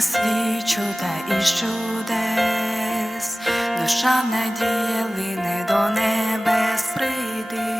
Знає світ чуда і чудес, душа надія лине до небес, прийди,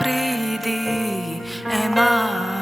прийди, Еммануїл.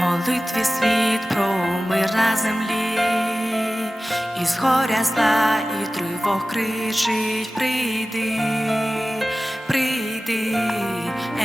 Молитві світ про мир на землі, і з зла і тривог кричить, прийди, прийди,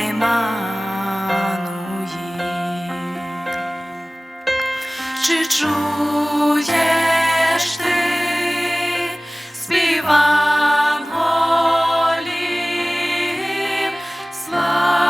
Еммануїл. Чуєш ти співан голів? Слава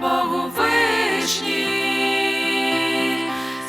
Богу вишній,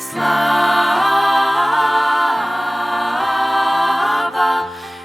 слава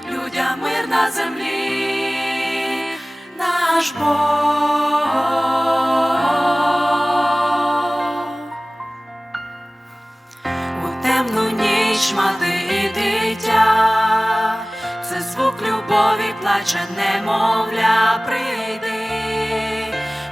людям мир на землі, наш Бог. Ніч мати і дитя, це звук любові плаче, немовля, прийди,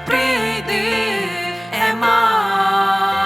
прийди, Еммануїл.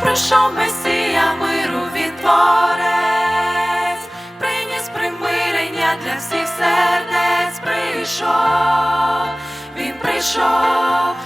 Пройшов Месія миру він творець, приніс примирення для всіх сердець, прийшов, він прийшов,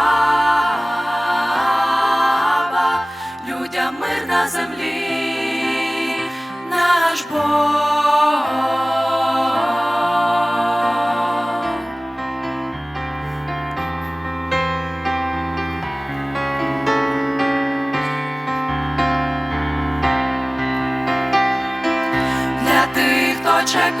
чекав,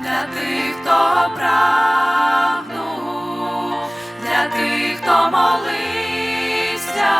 для тих, хто прагнув, для тих, хто молився,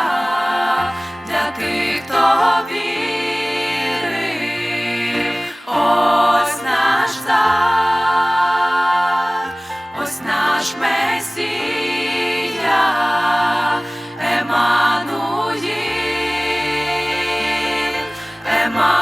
для тих, хто вірив, ось наш цар, ось наш Месія, Еммануїл, Еммануїл.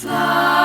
Слава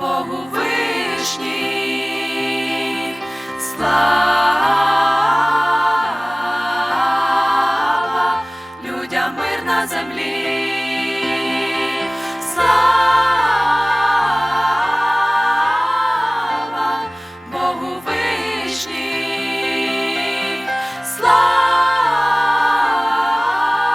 Богу вишній, слава людям мир на землі.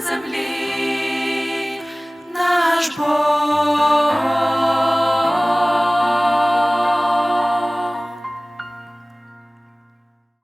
Землі, наш Бог.